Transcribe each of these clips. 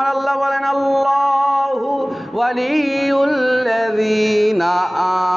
আমার আল্লাহ বলেন আল্লাহু ওয়ালিউল্লাযীনা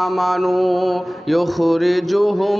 আমানু। ইউখরিজুহুম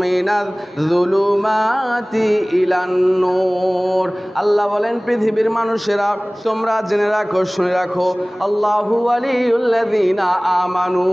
মিনাজ যুলুমাতি ইলান নূর। আল্লাহ বলেন, পৃথিবীর মানুষেরা, তোমরা জেনে রাখো, শুনে রাখো, আল্লাহু ওয়ালিউল্লাযীনা আমানু।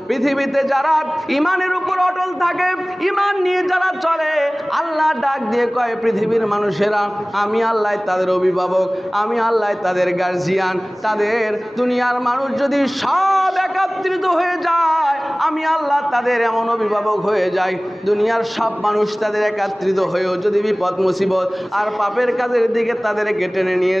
পৃথিবীতে যারা ইমানের উপর অটল থাকে ইমান নিয়ে যারা চলে, আল্লাহ ডাক দিয়ে কয়, পৃথিবীর মানুষেরা, আমি আল্লাহ তাদের অভিভাবক, আমি আল্লাহ তাদের গার্জিয়ান তাদের দুনিয়ার মানুষ যদি সব একাত্রিত হয়ে যায় আমি আল্লাহ তাদের এমন অভিভাবক হয়ে যাই, দুনিয়ার সব মানুষ তাদের একাত্রিত হয়েও যদি বিপদ, মুসিবত আর পাপের কাজের দিকে তাদেরকে টেনে নিয়ে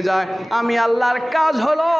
যায়। আমি আল্লাহর কাজ হলো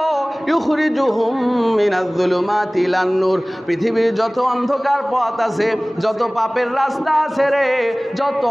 ইউখরিজুহুম মিনাজ-যুলুমাতি ইলান-নূর পৃথিবীর যত অন্ধকার পথ আছে, যত পাপের রাস্তা আছে রে, যত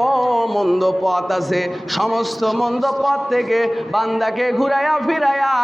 মন্দ পথ আছে, সমস্ত মন্দ পথ থেকে বান্দাকে ঘুরাইয়া ফিরাইয়া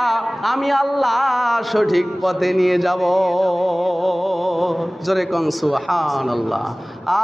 আমি আল্লাহ সঠিক পথে নিয়ে যাব। জোরে কন সুবহান আল্লাহ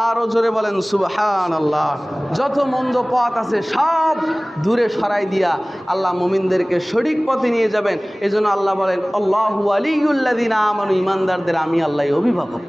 আরও জোরে বলেন সুবহান আল্লাহ যত মন্দ পথ আছে, সব দূরে সরাই দিয়া আল্লাহ মুমিনদেরকে সঠিক পথে নিয়ে যাবেন। এজন্য আল্লাহ বলেন, আল্লাহু আলিউল্লাযিনা আমানু ইমানদারদের আমি আল্লাহ অভিভাবক।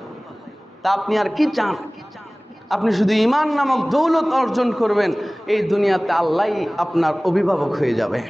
তা আপনি আর কি চান? আপনি শুধু ইমান নামক দৌলত অর্জন করবেন, এই দুনিয়াতে আল্লাহ আপনার অভিভাবক হয়ে যাবে।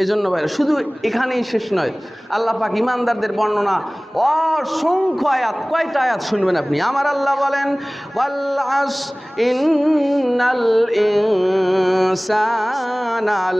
এই জন্য ভাই শুধু এখানেই শেষ নয়, আল্লাহ পাক ইমানদারদের বর্ণনা অসংখ্য আয়াত, কয়টা আয়াত শুনবেন আপনি? আমার আল্লাহ বলেন ওয়াল্লাস ইন্নাল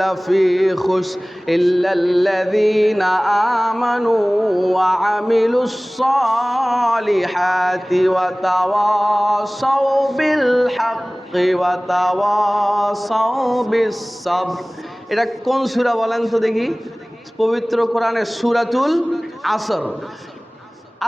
লাফি আমানু ওয়া আমিলুস বিস এটা কোন সুরা বলেন তো দেখি? পবিত্র কোরআনের সুরাতুল আসর।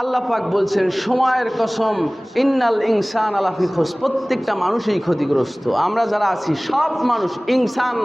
আল্লাহ পাক বলছেন, সময়ের কসম, ইন্নাল ইনসান আলাফি খোস। প্রত্যেকটা মানুষই ক্ষতিগ্রস্ত। আমরা যারা আছি, সব মানুষ, ইনসান,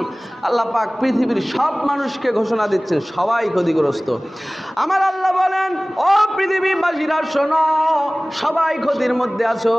আল্লাহ পাক পৃথিবীর সব মানুষকে ঘোষণা দিচ্ছেন, সবাই ক্ষতিগ্রস্ত। আমার আল্লাহ বলেন, ও পৃথিবীবাসীরা, শোনো, সবাই ক্ষতির মধ্যে আছো।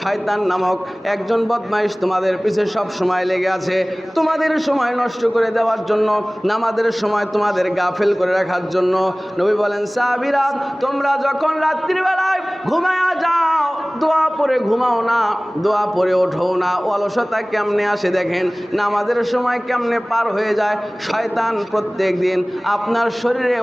শয়তান নামক একজন বদমাইশ তোমাদের পিছে সব সময় লেগে আছে। তোমাদের সময় নষ্ট করে দেওয়ার জন্য নামাদের সময় তোমাদের গাফেল করে রাখার জন্য। নবী বলেন সাবিরা তোমরা যখন রাত্রিবেলায় ঘুমায়া যাও। দোয়া পরে ঘুমাও না, দোয়া পরে ওঠো না। অলসতা কেমনে আসে দেখেন? নামাজের সময় কেমনে পার হয়ে যায়? শয়তান প্রত্যেক দিন আপনার শরীরে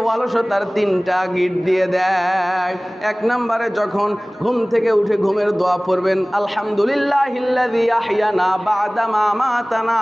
অলসতার তিনটা গিট দিয়ে দেয়। এক নম্বরে যখন ঘুম থেকে উঠে ঘুমের দোয়া পড়বেন আলহামদুলিল্লাহ হিল্লাযী আহইয়ানা বাদা মা মাতানা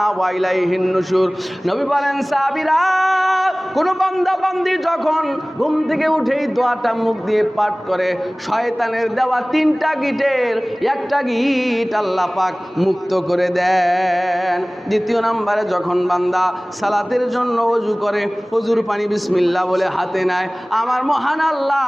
কোন বান্দা বান্দি যখন ঘুম থেকে উঠেই দোয়াটা মুখ দিয়ে পাঠ করে, শয়তানের দেওয়া তিনটা গিটের একটা গিট আল্লাহ পাক মুক্ত করে দেন। দ্বিতীয় নাম্বারে যখন বান্দা সালাতের জন্য অজু করে, অজুর পানি বিসমিল্লা বলে হাতে নেয়, আমার মহান আল্লাহ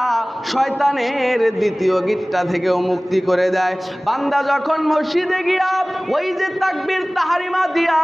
শয়তানের দ্বিতীয় গিটটা থেকেও মুক্তি করে দেয়। বান্দা যখন মসজিদে গিয়া ওই যে তাকবির তাহারিমা দিয়া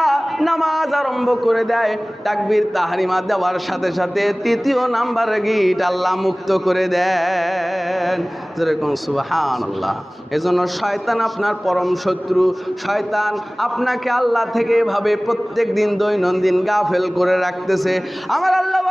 নামাজ আরম্ভ করে দেয়, তাকবির তাহারিমা দেওয়ার সাথে সাথে তৃতীয় নাম্বার গিট আল্লাহ মুক্ত করে দেন। যেরকম সুবাহান আল্লাহ এজন্য শয়তান আপনার পরম শত্রু। শয়তান আপনাকে আল্লাহ থেকে এভাবে প্রত্যেক দিন দৈনন্দিন গাফেল করে রাখতেছে। আমার আল্লাহ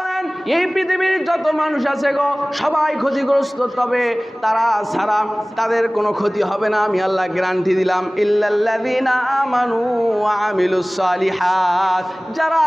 এই পৃথিবীর যত মানুষ আছে গো, সবাই ক্ষতিগ্রস্ত, তবে তারা ছাড়া তাদের কোনো ক্ষতি হবে না। আমি আল্লাহ গ্যারান্টি দিলাম যারা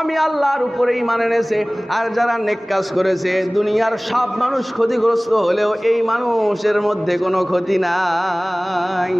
আমি আল্লাহর উপরেই মানে এনেছে আর যারা নেক কাজ করেছে, দুনিয়ার সব মানুষ ক্ষতিগ্রস্ত হলেও এই মানুষের মধ্যে কোনো ক্ষতি নাই।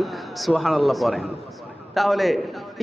সুবহানাল্লাহ পড়েন। তাহলে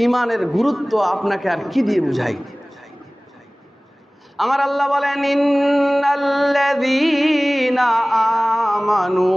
ইমানের গুরুত্ব আপনাকে আর কি দিয়ে বুঝাই? আমার আল্লাহ বলেন ইন্নাল্লাযীনা আমানু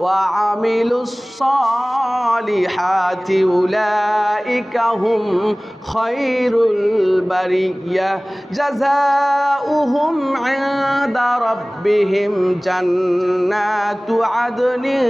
ওয়া আমিলুস সালিহাতি উলাইকা হুম খৈরুল বারিয়া জাযাউহুম ইনদা রাব্বিহিম জান্নাতু আদনিন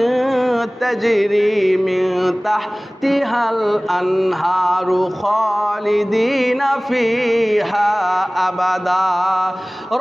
তাজরি মিন তাহতিহাল আনহারু খালিদিনা ফিহা আবাদা।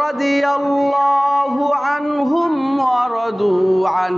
রাদিয়াল্লাহু আনহুম ওয়া রাদু আন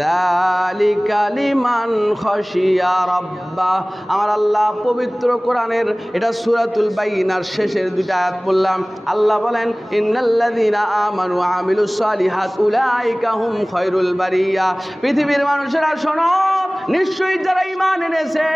যালিকা লিমান খাশিয়া রাব্বা আমার আল্লাহ পবিত্র কোরআনের এটা সুরাতুল বাইনার শেষের দুইটা আয়াত বললাম আল্লাহ বলেন, ইন্নাল্লাযীনা আমানু আমিলুস সালিহাত উলাইকা হুম খায়রুল বারিয়া। পৃথিবীর মানুষেরা, শোনো! নিশ্চয়ই যারা ইমান এনেছে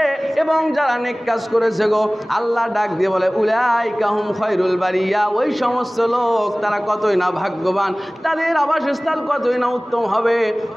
এবং যারা নেক কাজ করেছে গো, আল্লাহ ডাক দিয়ে বলে উলাই কাহুম খায়রুল বাড়িয়া ওই সমস্ত লোক, তারা কতই না ভাগ্যবান? তাদের আবাসস্থল কতই না উত্তম হবে?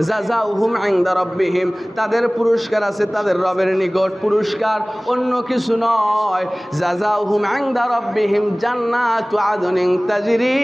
জাযাউহুম ইনদা রাব্বিহিম। তাদের পুরস্কার আছে তাদের রবের নিকট পুরস্কার, অন্য কিছু নয়। জাযাউহুম ইনদা রাব্বিহিম, জান্নাতু আদনিন তাজরি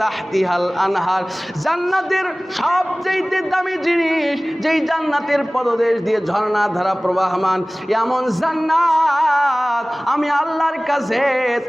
তাহতিহাল আনহার। জান্নাতের সবচেয়ে দামি জিনিস, যেই জান্নাতের পদদেশ দিয়ে ঝর্ণা ধারা প্রবাহমান। এমন জান্নাত আমি আল্লাহর কাছে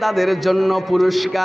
তাদের জন্য পুরস্কার।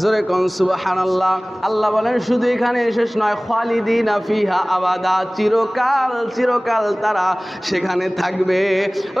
জোরে কন সুবহানাল্লাহ। আল্লাহ বলেন, শুধু এখানে শেষ নয়, খালিদিন ফিহা আবাদা। চিরকাল চিরকাল তারা সেখানে থাকবে।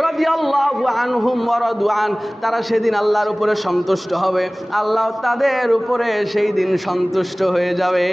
রাদিয়াল্লাহু আনহুম ওয়া রাদু আন, তারা সেদিন আল্লাহর উপরে সন্তুষ্ট হবে। আল্লাহ তাদের উপরে সেই দিন সন্তুষ্ট হয়ে যাবে।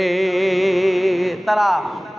তারা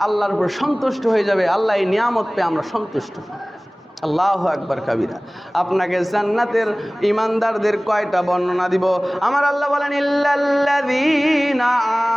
আল্লাহর উপর সন্তুষ্ট হয়ে যাবে, আল্লাহ এই নিয়ামত পেয়ে আমরা সন্তুষ্ট। আল্লাহ আকবার কাবিরা। আপনাকে জান্নাতের ইমানদারদের কয়টা বর্ণনা দিব? আমার আল্লাহ বলেন, ইল্লাল্লাযীনা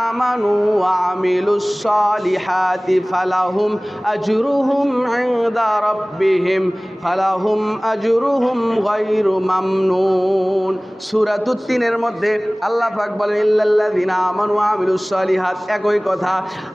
আমানু ওয়া আমিলুস সালিহাতি ফালাহুম আজরুহুম ইনদা রাব্বিহিম, ফালাহুম আজরুহুম গায়রু মামনুন। সূরাতুত তিনের মধ্যে আল্লাহ পাক বলেন, ইল্লাল্লাযীনা আমানু ওয়া আমিলুস সালিহাত। একই কথা,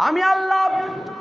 আমি আল্লাহ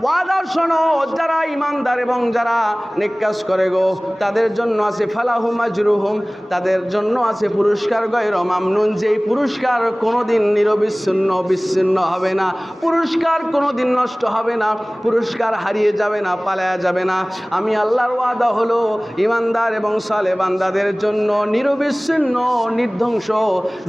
ওয়াদা শোনো, যারা ইমানদার এবং যারা নিকাশ করে গো, তাদের জন্য আছে ফালাহুম আজরুহুম তাদের জন্য আছে পুরস্কার গয়র মামনুন। যেই পুরস্কার কোনোদিন নিরবিচ্ছিন্ন, বিচ্ছিন্ন হবে না। পুরস্কার কোনোদিন নষ্ট হবে না। পুরস্কার হারিয়ে যাবে না, পালায়া যাবে না। আমি আল্লাহর ওয়াদা হলো, ইমানদার এবং সালে বান্দাদের জন্য নিরবিচ্ছিন্ন নির্ধ্বংস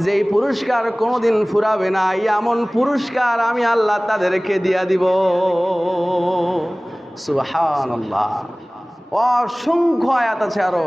যেই পুরস্কার কোনোদিন ফুরাবে না, এমন পুরস্কার আমি আল্লাহ তাদেরকে দিয়া দিব। সুবহানাল্লাহ। অসংখ্য আয়াত আছে আরও।